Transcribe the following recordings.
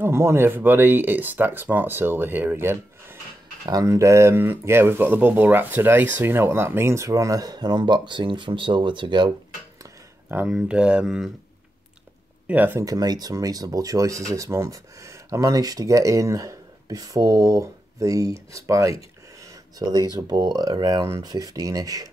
Oh, morning everybody, it's Stack Smart Silver here again. And um, yeah, we've got the bubble wrap today, so you know what that means. We're on a, an unboxing from Silver to Go. And um, yeah, I think I made some reasonable choices this month. I managed to get in before the spike. So these were bought at around 15-ish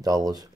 dollars.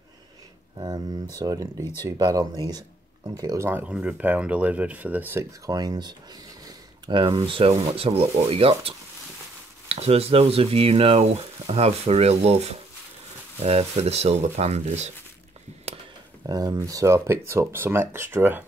Um, so I didn't do too bad on these. I think it was like £100 delivered for the six coins. Um, so let's have a look what we got. So as those of you know, I have a real love uh, for the silver pandas. Um, so I picked up some extra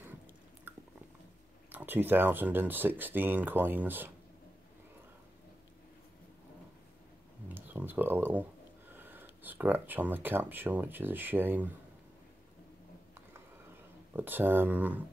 2016 coins. This one's got a little scratch on the capsule, which is a shame. But um,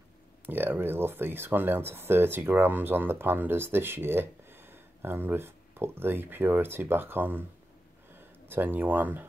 yeah, I really love these. It's gone down to 30 grams on the pandas this year, and we've put the purity back on 10 yuan.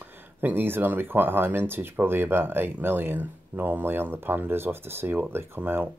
I think these are going to be quite high mintage, probably about 8 million normally on the pandas. We'll have to see what they come out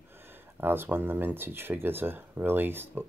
as when the mintage figures are released. But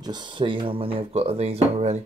just see how many I've got of these already.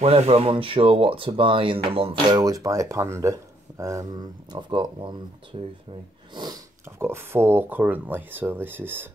Whenever I'm unsure what to buy in the month, I always buy a panda. Um, I've got one, two, three. I've got four currently, so this is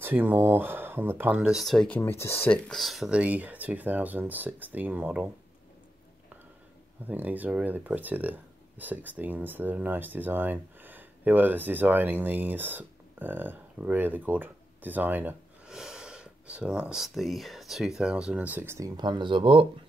two more on the pandas, taking me to six for the 2016 model. I think these are really pretty, the, the 16s, they're a nice design. Whoever's designing these, uh, really good designer. So that's the 2016 pandas I bought.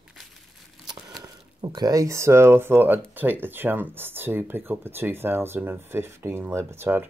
Okay, so I thought I'd take the chance to pick up a 2015 Libertad.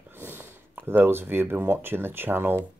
For those of you who've been watching the channel,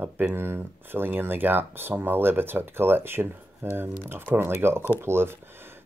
I've been filling in the gaps on my Libertad collection. Um, I've currently got a couple of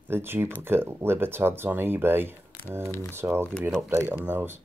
the duplicate Libertads on eBay, um, so I'll give you an update on those.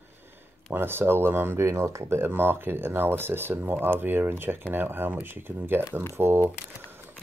When I sell them, I'm doing a little bit of market analysis and what have you, and checking out how much you can get them for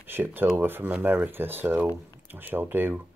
shipped over from America, so I shall do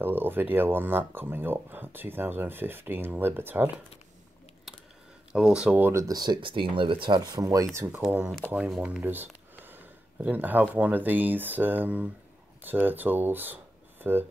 a little video on that coming up 2015 Libertad. I've also ordered the 16 Libertad from Weight and Coin Wonders. I didn't have one of these um, turtles for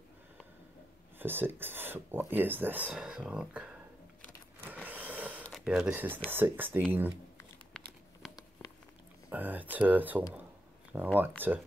for six what is this? So look yeah this is the 16 uh, turtle I like to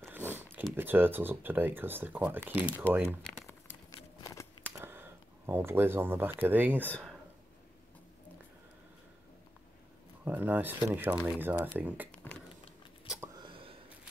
keep the turtles up to date because they're quite a cute coin. Old Liz on the back of these. Quite a nice finish on these I think.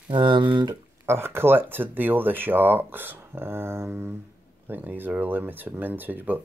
And I collected the other sharks. Um, I think these are a limited mintage but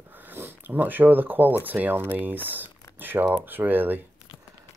I'm not sure of the quality on these sharks really.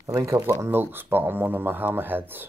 I think I've got a milk spot on one of my hammerheads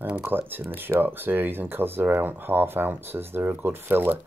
I am collecting the shark series and because they're out half ounces they're a good filler.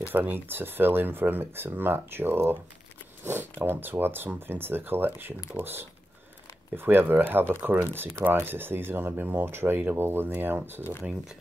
If I need to fill in for a mix and match or I want to add something to the collection plus if we ever have a currency crisis these are going to be more tradable than the ounces I think.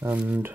And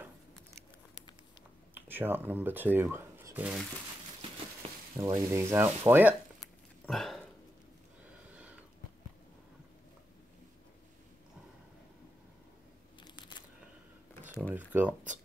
shark number two. So I'll lay these out for you so we've got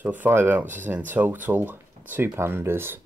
So five ounces in total, two pandas,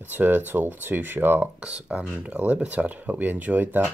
a turtle, two sharks and a libertad. Hope you enjoyed that.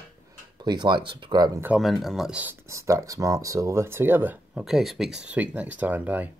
Please like, subscribe and comment and let's stack smart silver together. Okay, speak, speak next time. Bye.